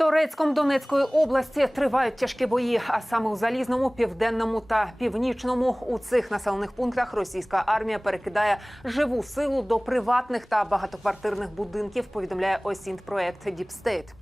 Торецьком Донецької області тривають тяжкі бої. А саме у залізному, південному та північному у цих населених пунктах російська армія перекидає живу силу до приватних та багатоквартирних будинків. Повідомляє осінт проект Діпстейт.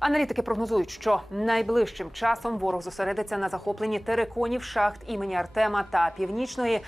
Аналітики прогнозують, що найближчим часом ворог зосередиться на захопленні териконів, шахт імені Артема та північної.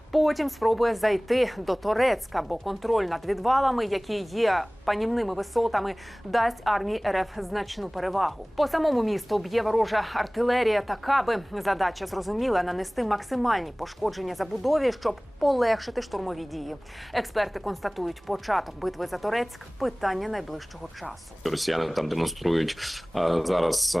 Потім спробує зайти до Торецька, бо контроль над відвалами, які є панівними висотами, дасть армії РФ значну перевагу. По самому місту б'є ворожа артилерія та каби. Задача зрозуміла нанести максимальні пошкодження забудові, щоб полегшити штурмові дії. Експерти констатують, початок битви за Торецьк питання найближчого часу. Росіяни там демонструють е, зараз е,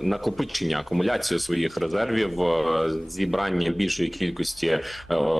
накопичення акумуляцію своїх резервів, е, зібрання більшої кількості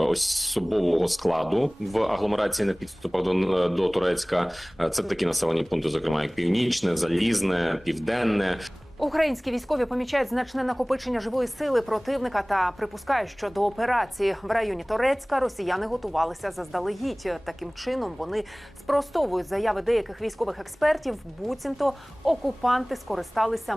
особового складу в агломерації на підступах до, до Турецька. Е, Це такі населені пункти, зокрема як північне, залізне, південне. Українські військові помічають значне накопичення живої сили противника та припускають, що до операції в районі Торецька росіяни готувалися заздалегідь. Таким чином вони спростовують заяви деяких військових експертів. Буцімто окупанти скористалися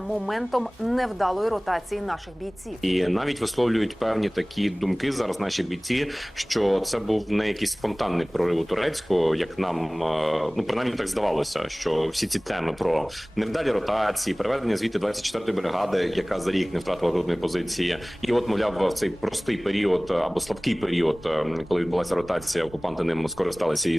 моментом невдалої ротації наших бійців. І навіть висловлюють певні такі думки зараз. Наші бійці, що це був не якийсь спонтанний прорив у Турецьку, як нам е, ну принаймні так здавалося, що всі ці теми про невдалі ротації, переведення звідти 24-ї бригади, яка за рік не втратила жодної позиції, і от мовляв в цей простий період е, або слабкий період, е, коли відбулася ротація, окупанти ним скористалися і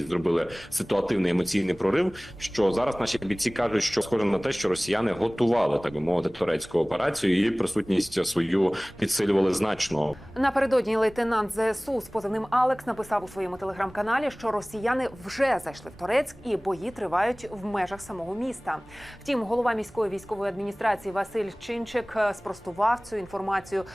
зробили ситуативний емоційний прорив. Що зараз наші бійці кажуть, що схоже на те, що росіяни готували так би мовити турецьку операцію і присутність свою підсилювали значно. Напередодні лейтенант ЗСУ з позивним Алекс написав у своєму телеграм-каналі, що росіяни вже зайшли в Торецьк і бої тривають в межах самого міста. Втім, голова міської військової адміністрації Василь Чинчик е, спростував цю інформацію.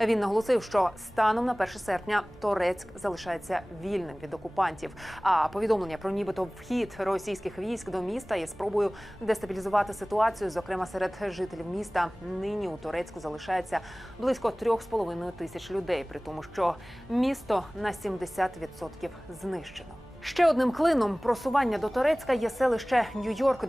Він наголосив, що станом на 1 серпня Торецьк залишається вільним від окупантів. А повідомлення про нібито вхід російських військ до міста є спробою дестабілізувати ситуацію, зокрема серед жителів міста. Нині у Турецьку залишається близько 3,5 тисяч людей, при тому, що місто на 70% знищено. Ще одним клином просування до Торецька є селище Нью-Йорк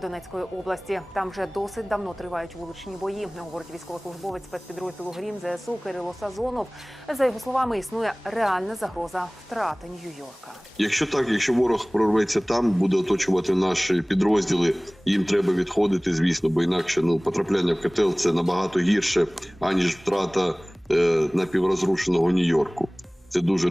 Донецької області. Там вже досить давно тривають вуличні бої. Говорить військовослужбовець спецпідрозділу Грім ЗСУ Кирило Сазонов. За його словами, існує реальна загроза втрати Нью-Йорка. Якщо так, якщо ворог прорветься там, буде оточувати наші підрозділи, їм треба відходити, звісно, бо інакше ну потрапляння в котел це набагато гірше, аніж втрата е, напіврозрушеного Нью-Йорку. Це дуже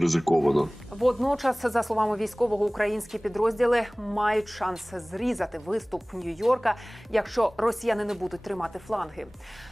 ризиковано. Водночас, за словами військового, українські підрозділи мають шанс зрізати виступ Нью-Йорка, якщо росіяни не будуть тримати фланги.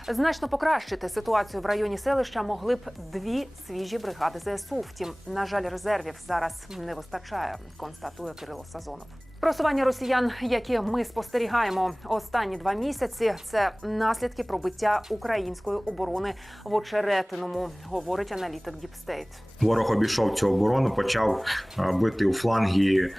Значно покращити ситуацію в районі селища могли б дві свіжі бригади ЗСУ. Втім, на жаль, резервів зараз не вистачає, констатує Кирило Сазонов. Просування росіян, які ми спостерігаємо останні два місяці, це наслідки пробиття української оборони в очеретиному, говорить аналітик Діпстейт. Ворог обійшов цю оборону, почав е, бити у фланги е,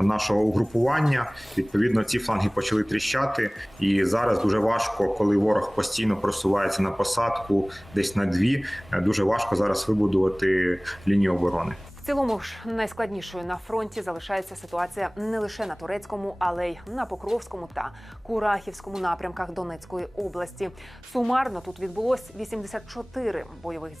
нашого угрупування. Відповідно, ці фланги почали тріщати, і зараз дуже важко, коли ворог постійно просувається на посадку, десь на дві. е, Дуже важко зараз вибудувати лінію оборони. Цілому ж найскладнішою на фронті залишається ситуація не лише на турецькому, але й на Покровському та Курахівському напрямках Донецької області. Сумарно тут відбулось 84 бойових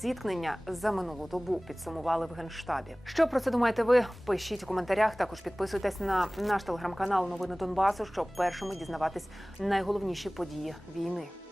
зіткнення за минулу добу. Підсумували в генштабі. Що про це думаєте ви? Пишіть у коментарях. Також підписуйтесь на наш телеграм-канал Новини Донбасу, щоб першими дізнаватись найголовніші події війни.